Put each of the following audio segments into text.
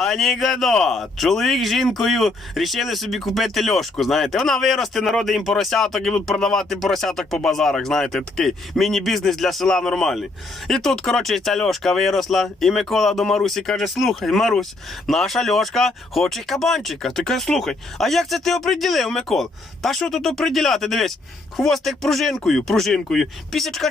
Анігадот! Чоловік з жінкою рішили собі купити льошку, знаєте. Вона виросте, народить їм поросяток і будуть продавати поросяток по базарах, знаєте, такий міні-бізнес для села нормальний. І тут, коротше, ця льошка виросла, і Микола до Марусі каже: слухай, Марусь, наша льошка хоче кабанчика. Ти каже, слухай, а як це ти оприділив, Микол? Та що тут оприділяти? Дивись, хвостик пружинкою, пружинкою, пісечка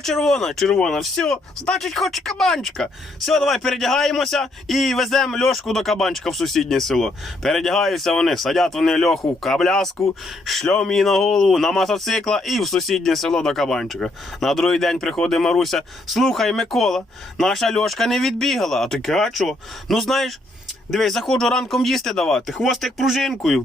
червона, червона. Все, значить, хоче кабанчика. Все, давай передягаємося і веземо льошку до кабанчика в сусіднє село. Передягаються вони, садять вони льоху в кабляску, шльом її на голову, на мотоцикла і в сусіднє село до кабанчика. На другий день приходить Маруся. Слухай, Микола, наша льошка не відбігала. А таке, а чого? Ну знаєш. Дивись, заходжу ранком їсти давати. Хвостик пружинкою,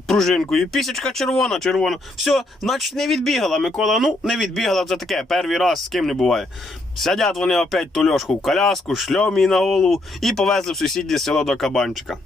пружинкою, пісечка червона, червона. Все, значить, не відбігала. Микола, ну, не відбігала, це таке, перший раз з ким не буває. Сядять вони опять ту льошку в коляску, шльом їй на голову і повезли в сусіднє село до кабанчика.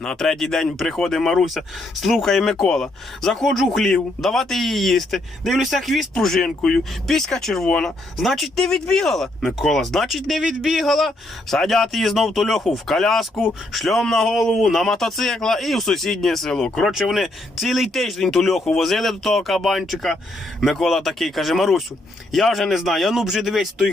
На третій день приходить Маруся, слухай, Микола, заходжу в хлів, давати їй їсти. Дивлюся, хвіст пружинкою, піська червона. Значить, не відбігала. Микола, значить, не відбігала. Садять її знов ту льоху в коляску, шльом на голову, на мотоцикла і в сусіднє село. Коротше, вони цілий тиждень ту льоху возили до того кабанчика. Микола такий каже: Марусю, я вже не знаю, а ну вже дивись той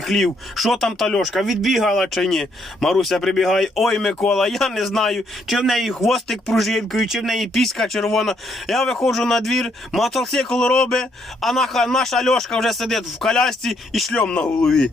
хлів, що там та льошка, відбігала чи ні. Маруся прибігає, ой, Микола, я не знаю, чи в неї хвостик пружинкою, чи в неї піська червона. Я виходжу на двір, мотоцикл робить, а наша, наша льошка вже сидить в колясці і шльом на голові.